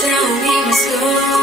sound in school.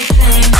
everything.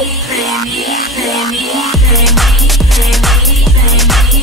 Why did you play me? play me, play me, play me?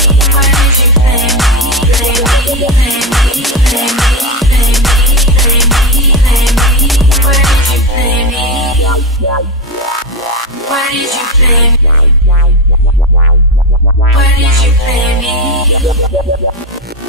Why did you play me?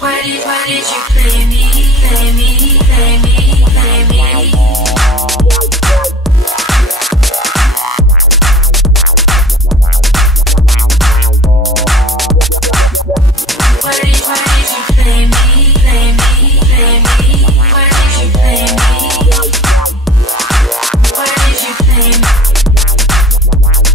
Why did, why did you play me? Play me, play me, play me.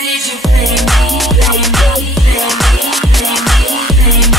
Did you play me, play me, play me, play me, play me?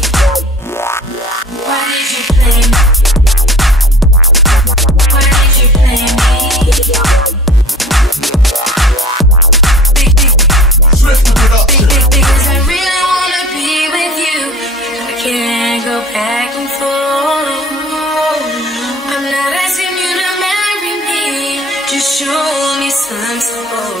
times four,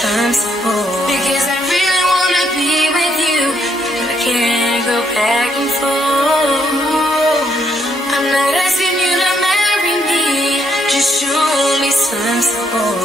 times four. Because I really wanna be with you, but I can't go back and forth. I'm not asking you to marry me, just show me times four.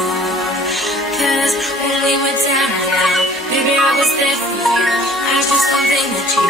Cause when we were down and out, baby, I was there for you. I just don't think that you,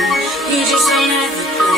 you just don't have the